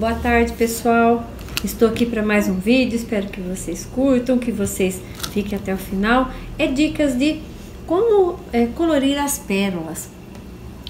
Boa tarde, pessoal. Estou aqui para mais um vídeo. Espero que vocês curtam, que vocês fiquem até o final. É dicas de como é, colorir as pérolas.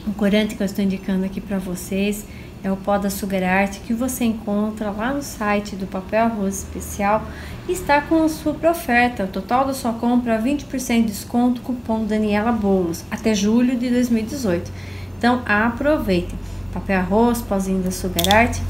O corante que eu estou indicando aqui para vocês é o pó da Sugar Art que você encontra lá no site do Papel Arroz Especial e está com a sua oferta. O total da sua compra 20% de desconto, cupom Daniela Bolos, até julho de 2018. Então aproveite. Papel arroz, pozinho da Sugar Art.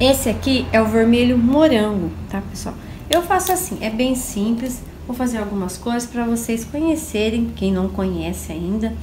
Esse aqui é o vermelho morango, tá pessoal? Eu faço assim, é bem simples. Vou fazer algumas coisas para vocês conhecerem, quem não conhece ainda,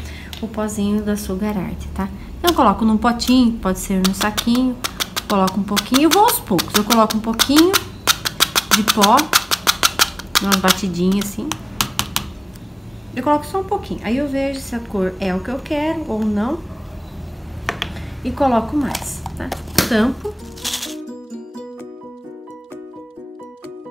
o pozinho da Sugar Art, tá? Então, eu coloco num potinho, pode ser no saquinho, coloco um pouquinho, vou aos poucos. Eu coloco um pouquinho de pó, uma batidinha assim. Eu coloco só um pouquinho, aí eu vejo se a cor é o que eu quero ou não. E coloco mais, tá? Tampo.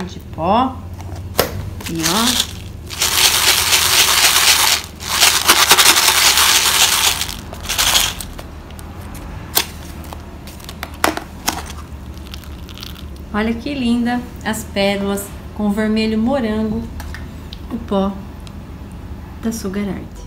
Pouquinho de pó. E ó, Olha que linda as pérolas com vermelho morango, o pó da Sugar Art.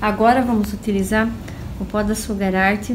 Agora vamos utilizar o pó da Sugar Art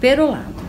perolado.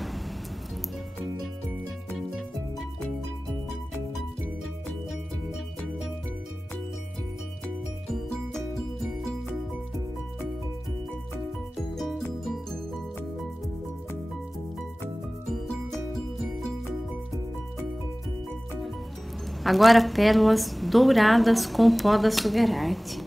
Agora pérolas douradas com pó da Sugar Art.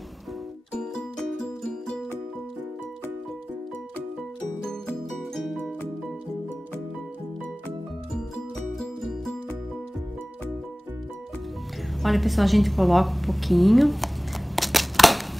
Olha, pessoal, a gente coloca um pouquinho,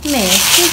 mexe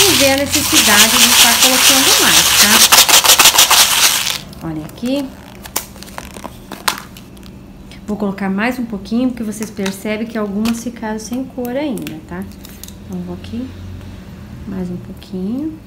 e vê a necessidade de estar colocando mais, tá? Olha aqui. Vou colocar mais um pouquinho, porque vocês percebem que algumas ficaram sem cor ainda, tá? Então, vou aqui mais um pouquinho.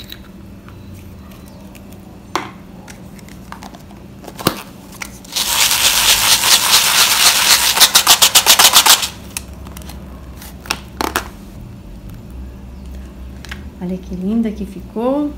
Olha que linda que ficou.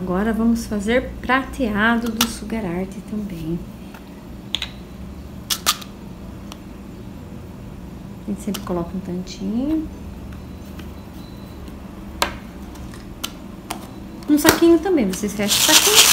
Agora vamos fazer prateado do Sugar Art também. A gente sempre coloca um tantinho. Um saquinho também, vocês fecham o saquinho e.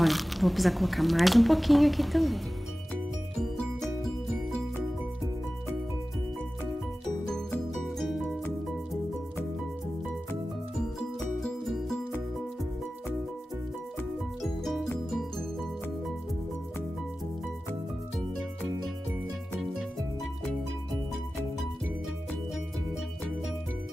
Olha, vou precisar colocar mais um pouquinho aqui também.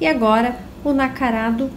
E agora o nacarado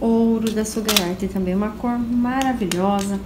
ouro da Sugar Art, também uma cor maravilhosa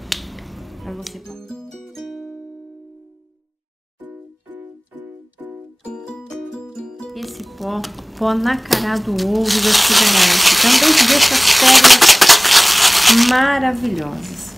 para você Esse pó, pó nacarado ouro da Sugar Art, também te deixa as pedras maravilhosas.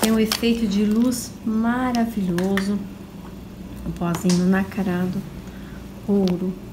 Tem um efeito de luz maravilhoso. Um pozinho nacarado ouro.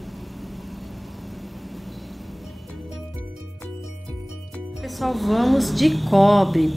Pessoal, vamos de cobre,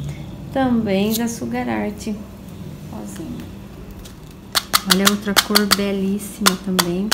também da Sugar Art. Olha outra cor belíssima também.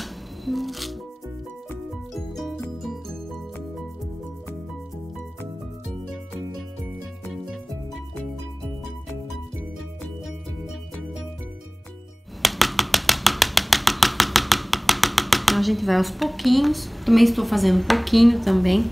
Então, a gente vai aos pouquinhos. Também estou fazendo um pouquinho também.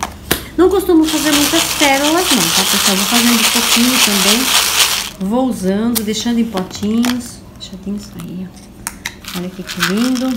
Não costumo fazer muitas pérolas não, tá pessoal? Vou fazendo de pouquinho também. Vou usando, deixando em potinhos. Deixadinhos aí, ó. Olha aqui que lindo.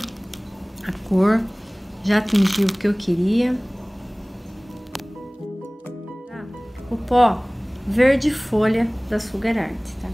A cor já atingiu o que eu queria. Tá? O pó verde folha da Sugar Art, tá?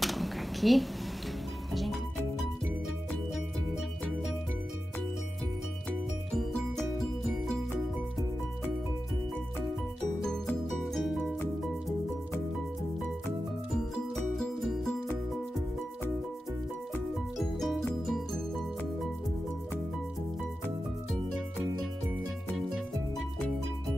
Vou colocar aqui.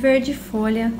Verde folha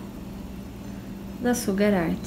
da Sugar Art.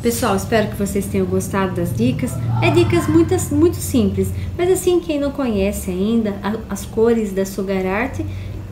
Pessoal, espero que vocês tenham gostado das dicas. É dicas muito, muito simples, mas assim, quem não conhece ainda as cores da Sugar Art,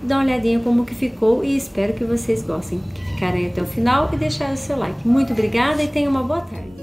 dá uma olhadinha como que ficou e espero que vocês gostem. Que ficarem até o final e deixarem o seu like. Muito obrigada e tenham uma boa tarde.